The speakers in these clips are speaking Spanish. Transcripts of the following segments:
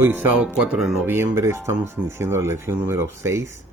Hoy sábado 4 de noviembre estamos iniciando la lección número 6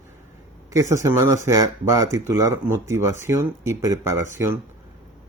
que esta semana se va a titular Motivación y preparación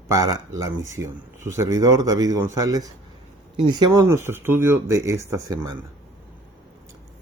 para la misión. Su servidor David González, iniciamos nuestro estudio de esta semana.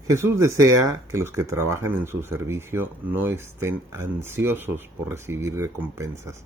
Jesús desea que los que trabajan en su servicio no estén ansiosos por recibir recompensas,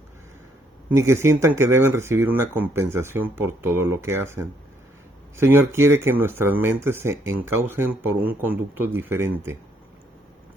ni que sientan que deben recibir una compensación por todo lo que hacen. Señor quiere que nuestras mentes se encaucen por un conducto diferente,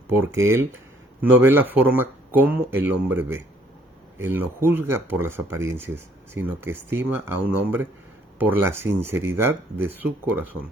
porque Él no ve la forma como el hombre ve. Él no juzga por las apariencias, sino que estima a un hombre por la sinceridad de su corazón.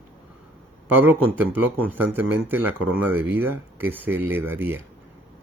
Pablo contempló constantemente la corona de vida que se le daría,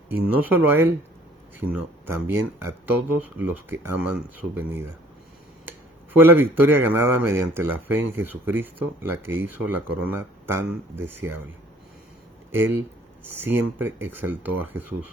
y no solo a él, sino también a todos los que aman su venida. Fue la victoria ganada mediante la fe en Jesucristo la que hizo la corona tan deseable. Él siempre exaltó a Jesús.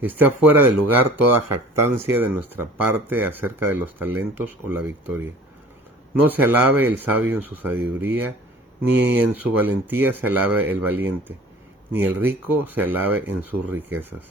Está fuera de lugar toda jactancia de nuestra parte acerca de los talentos o la victoria. No se alabe el sabio en su sabiduría, ni en su valentía se alabe el valiente, ni el rico se alabe en sus riquezas.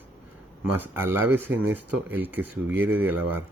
Mas alábese en esto el que se hubiere de alabar,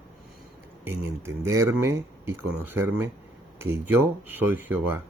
en entenderme y conocerme que yo soy Jehová,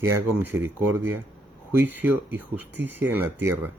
que hago misericordia, juicio y justicia en la tierra,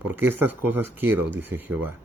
porque estas cosas quiero, dice Jehová.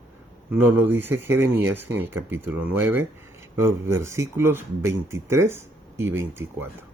No lo dice Jeremías en el capítulo 9, los versículos 23 y 24.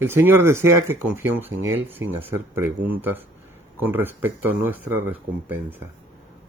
El Señor desea que confiemos en Él sin hacer preguntas con respecto a nuestra recompensa.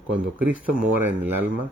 Cuando Cristo mora en el alma,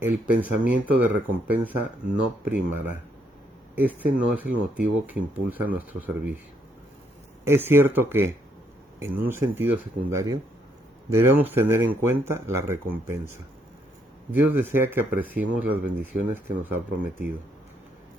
el pensamiento de recompensa no primará. Este no es el motivo que impulsa nuestro servicio. Es cierto que, en un sentido secundario, debemos tener en cuenta la recompensa. Dios desea que apreciemos las bendiciones que nos ha prometido,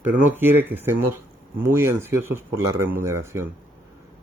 pero no quiere que estemos muy ansiosos por la remuneración,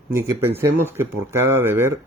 ni que pensemos que por cada deber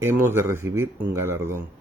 hemos de recibir un galardón.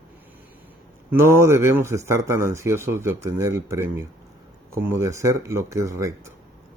No debemos estar tan ansiosos de obtener el premio como de hacer lo que es recto,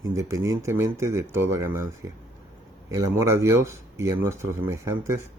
independientemente de toda ganancia. El amor a Dios y a nuestros semejantes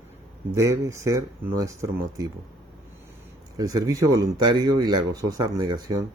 debe ser nuestro motivo. El servicio voluntario y la gozosa abnegación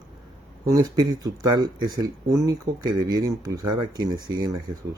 un espíritu tal es el único que debiera impulsar a quienes siguen a Jesús.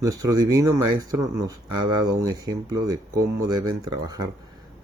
Nuestro divino Maestro nos ha dado un ejemplo de cómo deben trabajar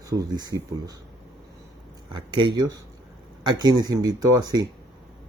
sus discípulos. Aquellos a quienes invitó así,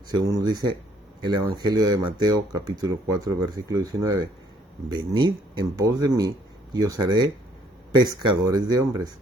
según nos dice el Evangelio de Mateo capítulo 4 versículo 19, venid en pos de mí y os haré pescadores de hombres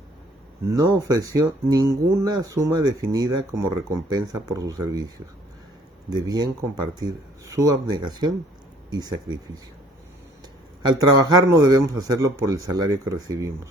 no ofreció ninguna suma definida como recompensa por sus servicios. Debían compartir su abnegación y sacrificio. Al trabajar no debemos hacerlo por el salario que recibimos.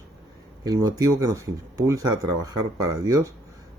El motivo que nos impulsa a trabajar para Dios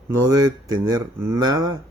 no debe tener nada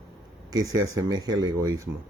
que se asemeje al egoísmo.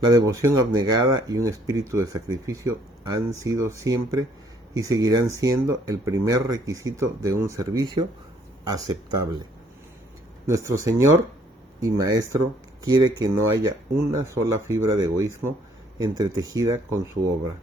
La devoción abnegada y un espíritu de sacrificio han sido siempre y seguirán siendo el primer requisito de un servicio aceptable. Nuestro Señor y Maestro quiere que no haya una sola fibra de egoísmo entretejida con su obra.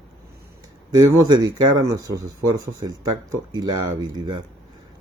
Debemos dedicar a nuestros esfuerzos el tacto y la habilidad,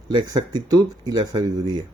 la exactitud y la sabiduría,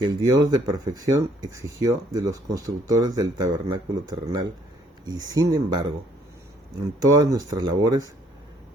que el Dios de perfección exigió de los constructores del tabernáculo terrenal y sin embargo, en todas nuestras labores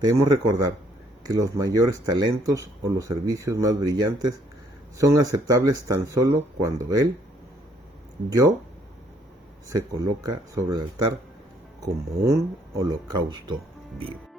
debemos recordar que los mayores talentos o los servicios más brillantes son aceptables tan solo cuando Él, yo, se coloca sobre el altar como un holocausto vivo.